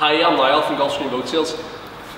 Hi, I'm Niall from Gulfstream Boat Sales.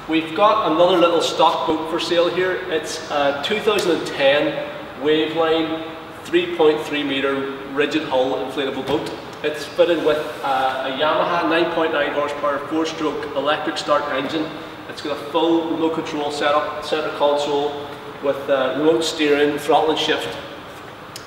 We've got another little stock boat for sale here. It's a 2010 Waveline 3.3 metre rigid hull inflatable boat. It's fitted with a, a Yamaha 9.9 horsepower 4-stroke electric start engine. It's got a full remote control setup, centre console with uh, remote steering, throttle and shift,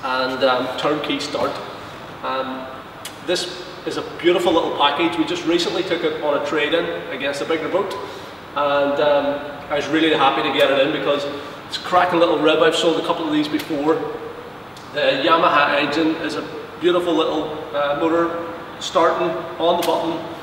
and um, turnkey start. Um, this is a beautiful little package. We just recently took it on a trade-in against a bigger boat and um, I was really happy to get it in because it's a cracking little rib. I've sold a couple of these before. The Yamaha engine is a beautiful little uh, motor starting on the button.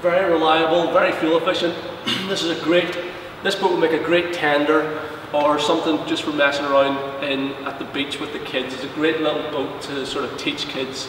Very reliable, very fuel efficient. this is a great, this boat would make a great tender or something just for messing around in at the beach with the kids. It's a great little boat to sort of teach kids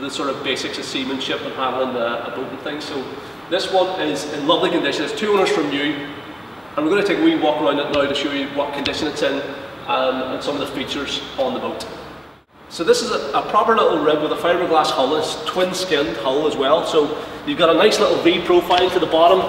the sort of basics of seamanship and handling a, a boat and things. So this one is in lovely condition. It's two owners from new. And we're going to take a wee walk around it now to show you what condition it's in and, and some of the features on the boat. So this is a, a, proper little rib with a fiberglass hull. It's twin skinned hull as well. So you've got a nice little V profile to the bottom,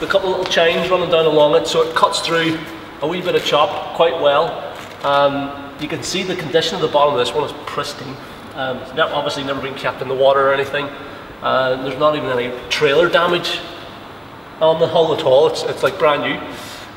with a couple of little chines running down along it, so it cuts through a wee bit of chop quite well. Um, you can see the condition of the bottom of this one is pristine. Um, obviously never been kept in the water or anything. Uh, there's not even any trailer damage on the hull at all. It's, it's like brand new.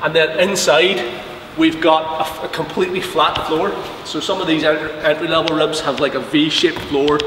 And then inside, we've got a, a completely flat floor. So some of these entry level ribs have like a V-shaped floor.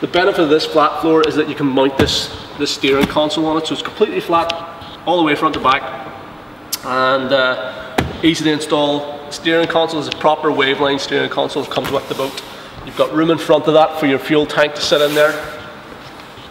The benefit of this flat floor is that you can mount this, this steering console on it. So it's completely flat all the way front to back. And uh, easy to install. Steering console is a proper Waveline steering console. comes with the boat. You've got room in front of that for your fuel tank to sit in there.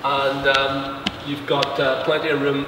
And um, you've got uh, plenty of room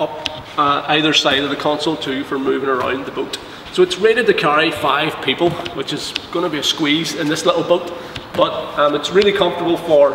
up uh, either side of the console too for moving around the boat. So it's rated to carry five people, which is going to be a squeeze in this little boat. But um, it's really comfortable for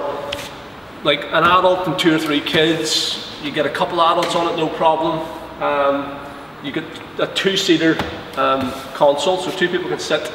like an adult and two or three kids. You get a couple adults on it, no problem. Um, you get a two-seater um, console, so two people can sit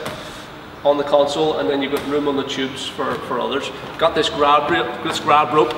on the console and then you've got room on the tubes for, for others. Got this grab, this grab rope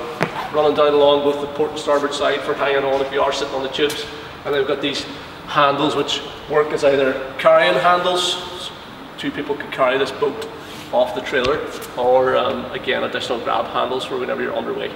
running down along both the port and starboard side for hanging on if you are sitting on the tubes. And then we've got these handles which work as either carrying handles, two people can carry this boat off the trailer, or um, again additional grab handles for whenever you're underway.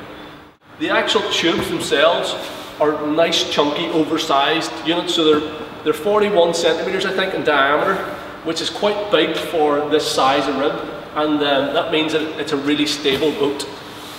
The actual tubes themselves are nice chunky oversized units so they're they're 41 centimeters I think in diameter which is quite big for this size of rib and um, that means that it's a really stable boat.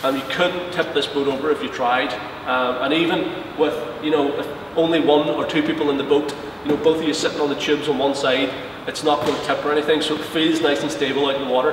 And you couldn't tip this boat over if you tried. Um, and even with you know only one or two people in the boat you know both of you sitting on the tubes on one side it's not going to tip or anything so it feels nice and stable out in the water.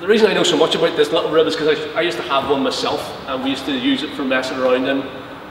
The reason I know so much about this little rib is because I, I, used to have one myself and we used to use it for messing around in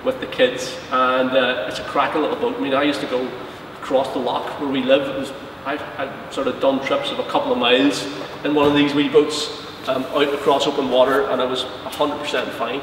with the kids and uh, it's a cracking little boat. I mean I used to go across the loch where we live I've, I've, sort of done trips of a couple of miles in one of these wee boats um, out across open water and I was 100% fine.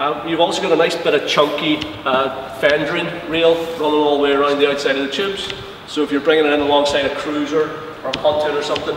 Um, you've also got a nice bit of chunky uh, fendering rail running all the way around the outside of the tubes. So if you're bringing it in alongside a cruiser or a pontoon or something,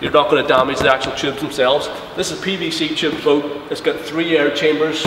you're not going to damage the actual tubes themselves. This is a PVC tube boat. It's got three air chambers.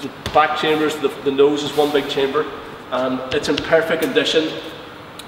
The back chambers, the, the nose is one big chamber. Um, it's in perfect condition.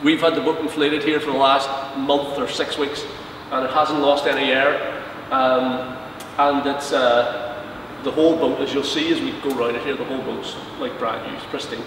We've had the boat inflated here for the last month or six weeks and it hasn't lost any air. Um, and it's uh, the whole boat, as you'll see as we go around it here, the whole boat's like brand new, pristine.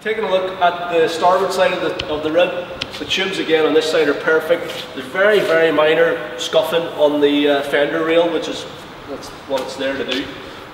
Taking a look at the starboard side of the, of the rib, the tubes again on this side are perfect. There's very, very minor scuffing on the uh, fender rail, which is that's what it's there to do.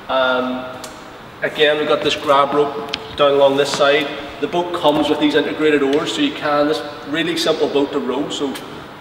Um, again, we've got this grab rope down along this side. The boat comes with these integrated oars, so you can, this really simple boat to row, so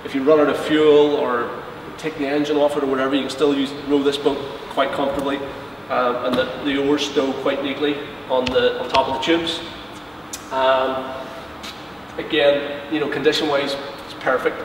if you run out of fuel or take the engine off it or whatever, you can still use row this boat quite comfortably. Um, and the, the oars stow quite neatly on the on top of the tubes. Um, again, you know, condition-wise, it's perfect.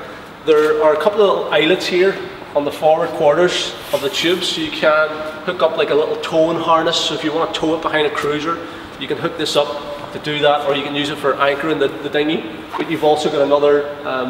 There are a couple of little eyelets here on the forward quarters of the tubes, so you can hook up like a little towing harness. So if you want to tow it behind a cruiser, you can hook this up to do that, or you can use it for anchoring the, the dinghy. But you've also got another um,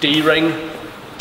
D-ring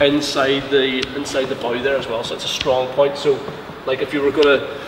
inside the inside the bow there as well, so it's a strong point. So, like if you were going to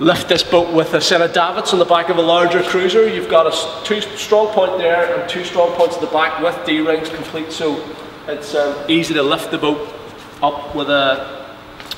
lift this boat with a set of davits on the back of a larger cruiser. You've got a two strong point there and two strong points at the back with D-rings complete, so it's um, easy to lift the boat up with a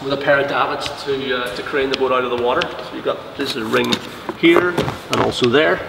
with a pair of davits to uh, to crane the boat out of the water. So you've got this is a ring here and also there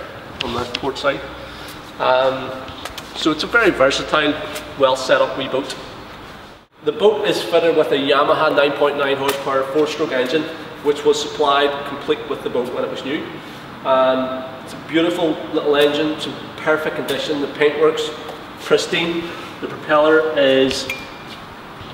on the port side. Um, so it's a very versatile, well set up wee boat. The boat is fitted with a Yamaha 9.9 horsepower four-stroke engine which was supplied complete with the boat when it was new. Um, it's a beautiful little engine, it's in perfect condition, the paintwork's pristine, the propeller is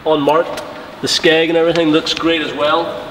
unmarked, the skeg and everything looks great as well.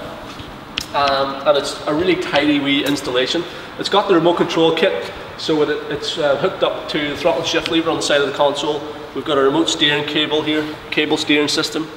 Um, and it's a really tidy wee installation. It's got the remote control kit, so it, it's uh, hooked up to the throttle shift lever on the side of the console. We've got a remote steering cable here, cable steering system.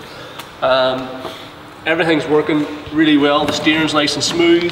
Um, everything's working really well. The steering's nice and smooth.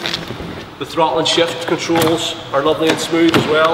The throttle and shift controls are lovely and smooth as well.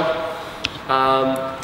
Um,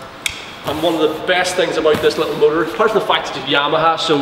and one of the best things about this little motor, apart from the fact that it's a Yamaha, so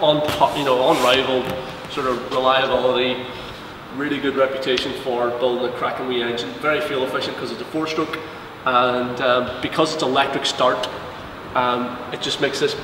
on you know unrivaled sort of reliability, really good reputation for building a cracking wee engine. Very fuel efficient because it's a four-stroke, and um, because it's electric start, um, it just makes this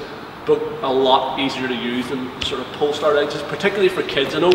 boat a lot easier to use than sort of pull start engines, particularly for kids. I know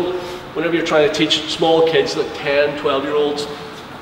whenever you're trying to teach small kids, like 10, 12 year olds,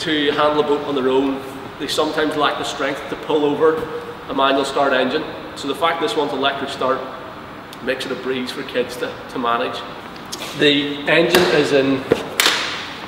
to handle a boat on their own, they sometimes lack the strength to pull over a manual start engine. So the fact this one's electric start makes it a breeze for kids to, to manage. The engine is in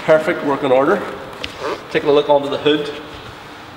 perfect working order. Taking a look under the hood,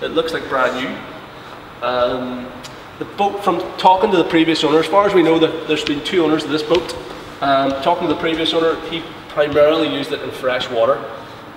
it looks like brand new. Um, the boat, from talking to the previous owner, as far as we know, there's been two owners of this boat. Um, talking to the previous owner, he primarily used it in fresh water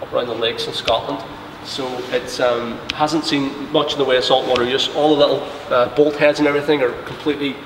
up around the lakes in Scotland. So it um, hasn't seen much in the way of saltwater use. All the little uh, bolt heads and everything are completely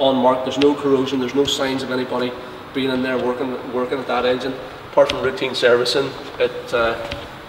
unmarked. There's no corrosion. There's no signs of anybody being in there working working at that engine. Apart from routine servicing, it uh,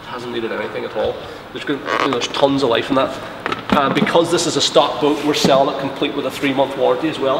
hasn't needed anything at all. There's, you know, there's tons of life in that. Uh, because this is a stock boat, we're selling it complete with a three month warranty as well.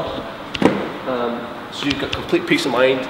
Um, so you've got complete peace of mind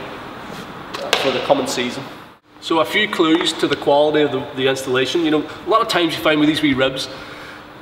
for the coming season. So a few clues to the quality of the, the, installation. You know, a lot of times you find with these wee ribs,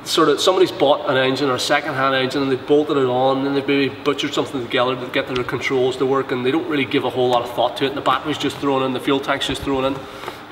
sort of somebody's bought an engine or a second-hand engine and they've bolted it on and they've maybe butchered something together to get their controls to work and they don't really give a whole lot of thought to it and the battery's just thrown in, the fuel tank's just thrown in.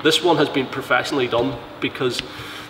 This one has been professionally done because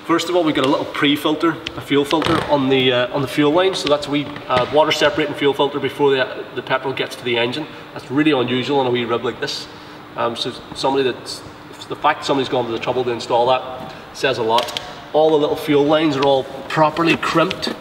First of all, we've got a little pre-filter, a fuel filter on the uh, on the fuel line. So that's a wee uh, water separating fuel filter before the, the petrol gets to the engine. That's really unusual on a wee rib like this. Um, so somebody that's, the fact somebody's gone to the trouble to install that says a lot. All the little fuel lines are all properly crimped.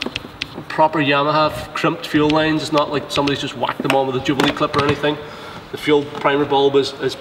Proper Yamaha crimped fuel lines. It's not like somebody's just whacked them on with a Jubilee clip or anything. The fuel primer bulb is, is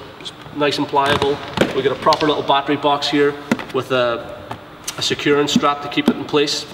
nice and pliable. We've got a proper little battery box here with a a securing strap to keep it in place.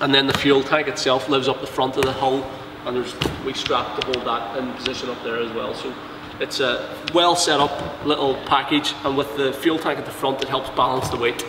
And then the fuel tank itself lives up the front of the hull and there's we strap to hold that in position up there as well. So it's a well set up little package and with the fuel tank at the front it helps balance the weight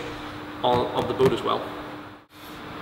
on, of the boat as well.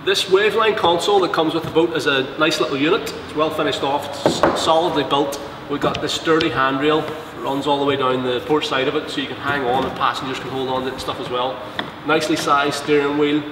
This Waveline console that comes with the boat is a nice little unit. It's well finished off, solidly built. We've got this sturdy handrail, runs all the way down the port side of it so you can hang on and passengers can hold on to it and stuff as well nicely sized steering wheel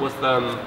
with um,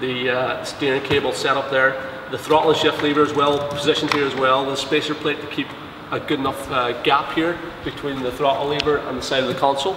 the uh, steering cable set up there. The throttle and shift lever is well positioned here as well. The spacer plate to keep a good enough uh, gap here between the throttle lever and the side of the console.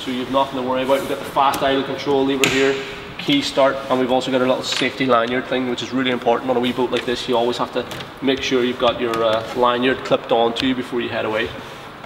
So you've nothing to worry about. We've got the fast idle control lever here, key start, and we've also got a little safety lanyard thing, which is really important on a wee boat like this. You always have to make sure you've got your uh, lanyard clipped onto you before you head away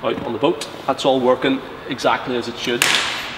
out on the boat. That's all working exactly as it should.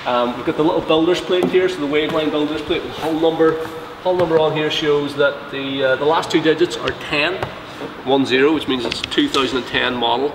Um, we've got the little builder's plate here, so the Waveline builder's plate with hull number. Hull number on here shows that the, uh, the last two digits are 10, 1 0, which means it's 2010 model.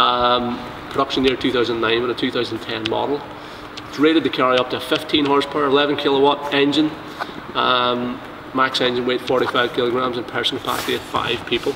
Um, production year 2009, but a 2010 model. Rated to carry up to 15 horsepower, 11 kilowatt engine. Um, max engine weight 45 kilograms and person capacity of 5 people.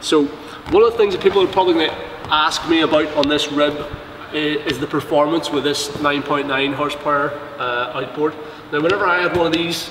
So one of the things that people are probably going to ask me about on this rib is the performance with this 9.9 horsepower uh, outboard. Now whenever I had one of these,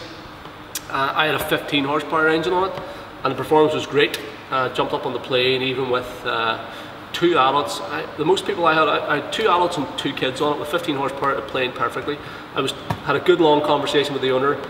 uh, I had a 15 horsepower engine on it and the performance was great. Uh, jumped up on the plane even with uh, two adults. I, the most people I had, I, I, had two adults and two kids on it with 15 horsepower playing perfectly. I was had a good long conversation with the owner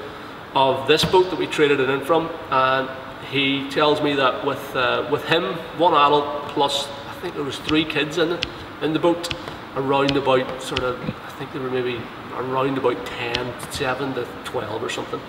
of this boat that we traded it in from, and he tells me that with uh, with him, one adult plus I think there was three kids in it, in the boat, around about sort of I think they were maybe around about 10, 7 to 12 or something.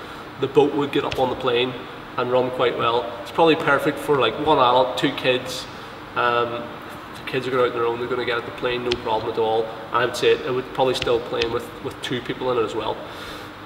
The boat would get up on the plane and run quite well. It's probably perfect for like one adult, two kids. Um, kids are going out on their own, they're going to get at the plane, no problem at all. I would say it, it would probably still plane with, with two people in it as well.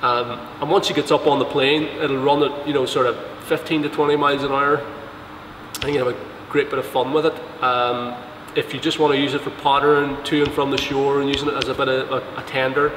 Um, and once it gets up on the plane, it'll run at you know sort of 15 to 20 miles an hour, and you have a great bit of fun with it. Um, if you just want to use it for pottering to and from the shore and using it as a bit of a, a tender,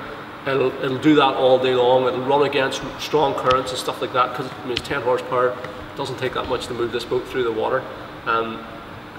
it'll, it'll do that all day long. It'll run against strong currents and stuff like that because I mean, it's 10 horsepower. It doesn't take that much to move this boat through the water. Um,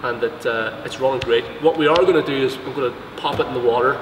and that uh, it's running great. What we are going to do is I'm going to pop it in the water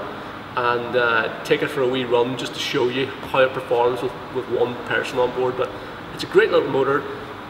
and uh, take it for a wee run just to show you how it performs with, with one person on board. But it's a great little motor.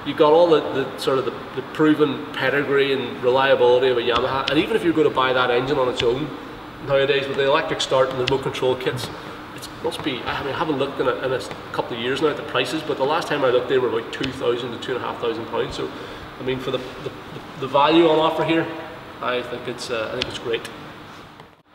You've got all the, the sort of the, the, proven pedigree and reliability of a Yamaha. And even if you're going to buy that engine on its own, nowadays with the electric start and the remote control kits, it must be, I mean, I haven't looked in a, in a, couple of years now at the prices, but the last time I looked they were about 2,000 to 2,500 pounds. So, I mean, for the, the, the, value on offer here, I think it's, uh, I think it's great.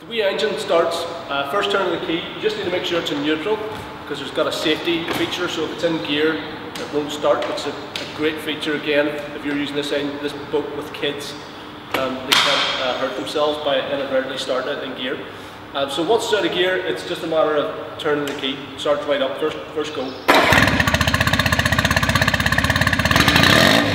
The wee engine starts, uh, first turn of the key, you just need to make sure it's in neutral, because it's got a safety feature, so if it's in gear, it won't start. It's a, a great feature again, if you're using this, this boat with kids, um, they can't uh, hurt themselves by inadvertently starting it in gear. Um, so once it's out of gear, it's just a matter of turning the key, starts right up, first, first go.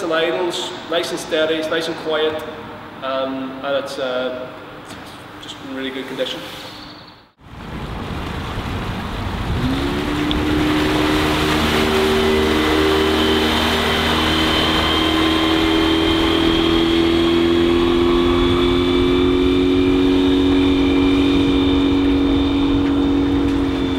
Sits and nice and steady, it's nice and quiet, um, and it's uh, just in really good condition.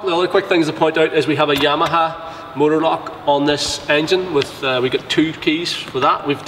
Couple of other quick things to point out is we have a Yamaha motor lock on this engine with uh, we got two keys for that. We've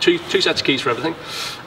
two two sets of keys for everything.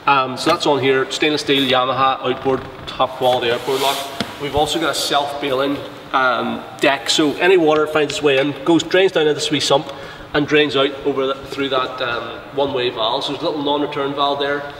Um, so that's on here, stainless steel Yamaha outboard top quality outboard lock. We've also got a self bailing um, deck, so any water finds its way in, goes drains down into the sump and drains out over the, through that um, one-way valve. So there's a little non-return valve there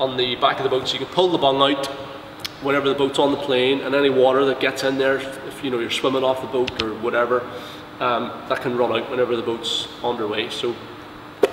on the back of the boat, so you can pull the bung out whenever the boat's on the plane, and any water that gets in there, if you know you're swimming off the boat or whatever, um, that can run out whenever the boat's underway. So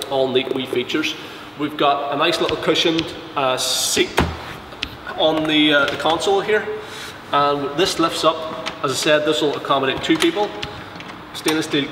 all neat wee features. We've got a nice little cushioned uh, seat on the, uh, the console here, and this lifts up. As I said, this will accommodate two people. Stainless steel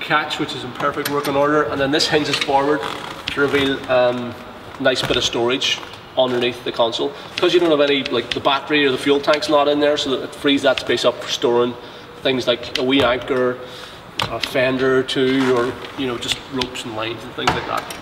catch, which is in perfect working order, and then this hinges forward to reveal um, nice bit of storage underneath the console. Because you don't have any like the battery or the fuel tank's not in there so that it frees that space up for storing things like a wee anchor a fender or two or you know just ropes and lines and things like that.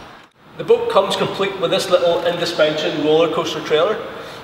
The boat comes complete with this little in roller coaster trailer.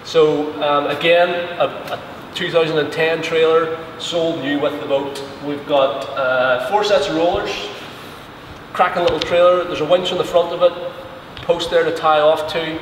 So um, again a, a, 2010 trailer sold new with the boat. We've got uh, four sets of rollers cracking little trailer. There's a winch on the front of it post there to tie off to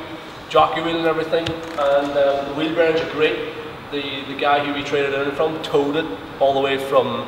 jockey wheel and everything, and um, the wheel bearings are great. The, the guy who we traded in from towed it all the way from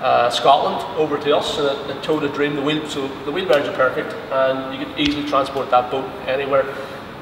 uh, Scotland over to us, and it, it towed a dream. The wheel, so the wheel bearings are perfect, and you can easily transport that boat anywhere.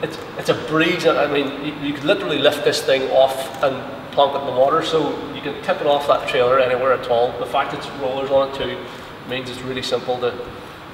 It's, it's a breeze. I mean, you, you could literally lift this thing off and plonk it in the water, so you can tip it off that trailer anywhere at all. The fact it's rollers on it too means it's really simple to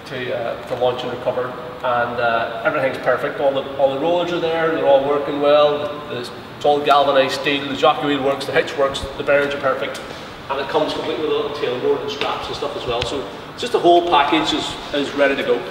to, uh, to launch and recover. And uh, everything's perfect. All the, all the rollers are there, they're all working well. The, it's all galvanized steel, the jockey wheel works, the hitch works, the bearings are perfect. And it comes complete with a little tailboard and straps and stuff as well. So just the whole package is, is ready to go.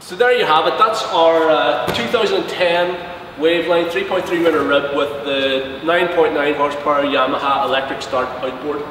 So there you have it. That's our uh, 2010 Waveline 3.3 meter rib with the 9.9 horsepower Yamaha electric start outboard.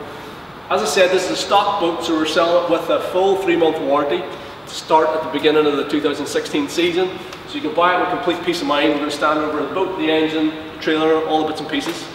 As I said, this is a stock boat, so we're selling it with a full three month warranty to start at the beginning of the 2016 season. So you can buy it with complete peace of mind. We're going to stand over the boat, the engine, the trailer, all the bits and pieces.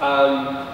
Um,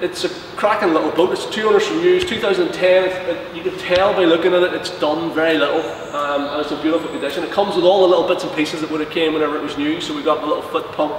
it's a cracking little boat. It's two owners from use, 2010. It, you can tell by looking at it, it's done very little, um, and it's a beautiful condition. It comes with all the little bits and pieces that would have came whenever it was new. So we've got the little foot pump,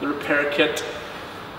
the repair kit.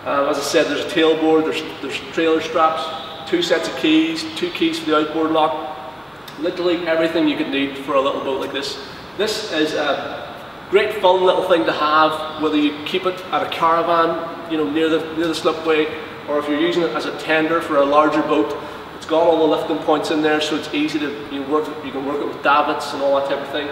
Um, as I said, there's a tailboard, there's, there's trailer straps, two sets of keys, two keys for the outboard lock, literally everything you could need for a little boat like this. This is a great fun little thing to have, whether you keep it at a caravan, you know, near the, near the slipway, or if you're using it as a tender for a larger boat. It's got all the lifting points in there, so it's easy to you work. You can work it with davits and all that type of thing.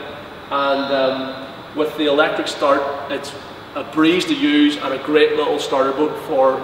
And um, with the electric start, it's a breeze to use and a great little starter boat for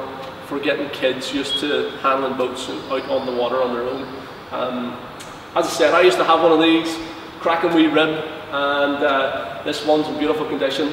for getting kids used to handling boats out on the water on their own. Um, as I said, I used to have one of these, cracking wee rib, and uh, this one's in beautiful condition,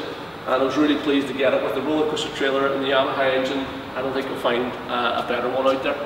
and I was really pleased to get it with the roller coaster trailer and the Yamaha engine. I don't think you'll find uh, a better one out there.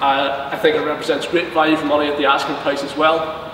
Uh, I think it represents great value for money at the asking price as well.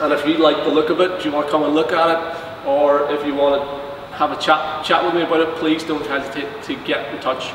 And if you like the look of it, do you want to come and look at it, or if you want to have a chat, chat with me about it, please don't hesitate to get in touch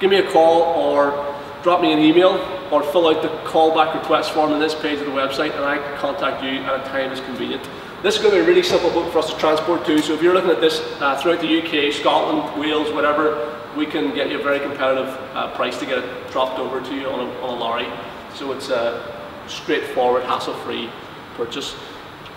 give me a call or drop me an email or fill out the callback request form on this page of the website and I can contact you at a time that's convenient. This is going to be a really simple boat for us to transport to, so if you're looking at this uh, throughout the UK, Scotland, Wales, whatever, we can get you a very competitive uh, price to get it dropped over to you on a, on a lorry. So it's a straightforward, hassle-free purchase.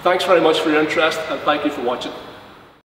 Thanks very much for your interest and thank you for watching.